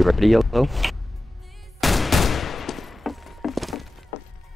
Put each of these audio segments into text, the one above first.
You ready, Yellow? I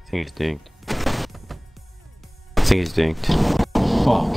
think he's dinked. I think he's dinked. Fuck.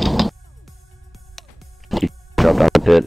Drop down the pit.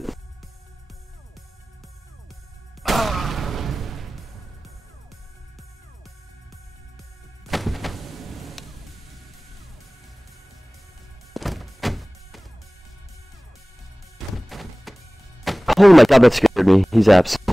Oh my god, that scared me. He's apps.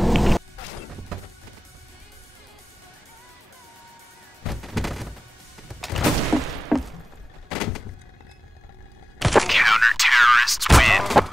Counter-terrorists win.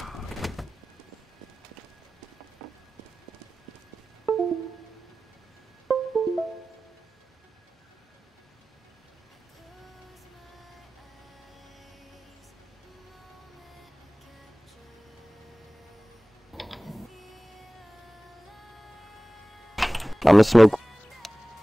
I'm gonna smoke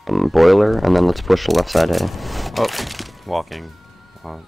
um, boiler and then let's push the left side A. Oh, walking. Uh,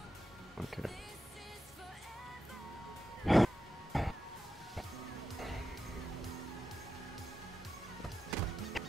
okay.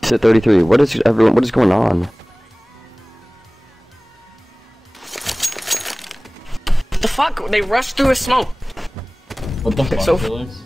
He's at 33. What is everyone? What is going on? What The fuck? They rushed through a smoke. What the fuck, So- Felix?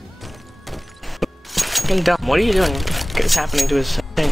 Fucking dumb. What are you doing? What is happening to his thing?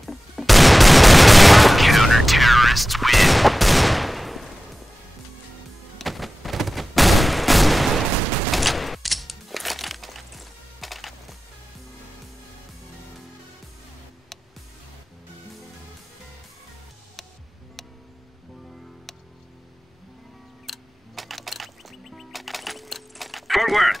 Fort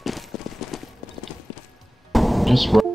Worth. Just.